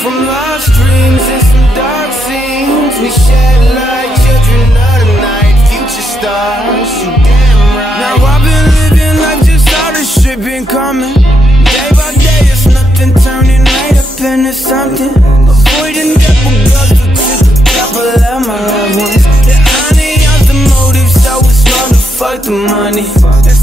from lost dreams and some dark scenes. We shed like children of the night, future stars. You damn right. Now I've been living life just how this shit been coming. Day by day, it's nothing turning right up into something. Avoiding double gloves, but took a couple of my loved ones. The honey of the motive, so it's fun to fuck the money. And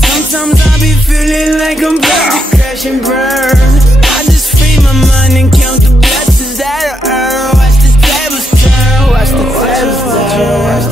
sometimes I be feeling like I'm about to crash and burn.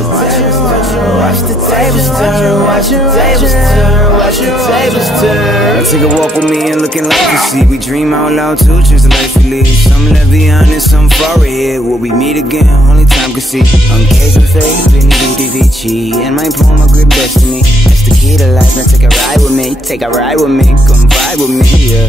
Watch the tables turn, watch the tables turn, watch the tables turn. Now take a walk with me and looking like you see. We dream out loud too, the life we lead. Some behind and some far ahead. Will we meet again? Only time can see. I'm Cage with Faith, Vinny Vici. And my poem, a good destiny. That's the key to life. Now take a ride with me, take a ride with me, come vibe with me, yeah.